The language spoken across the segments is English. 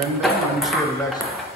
Bend down and slow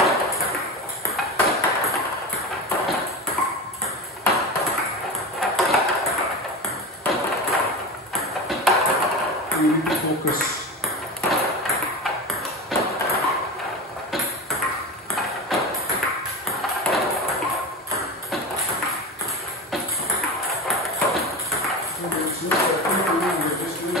It's just that you're just really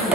be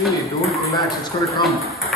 It, don't relax, it's gonna come.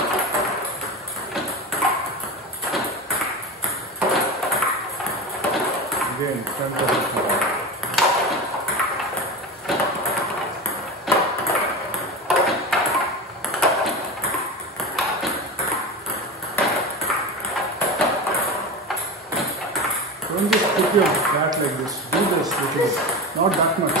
Don't just put your bat like this. Do this little. Not that much.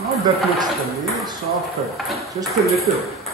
Not that much, Kali. Softer. Just a little.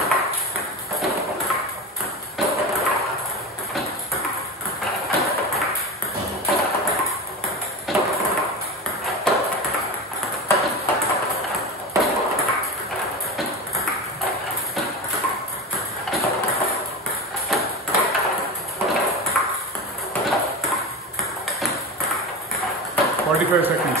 45 seconds.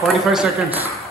45 seconds.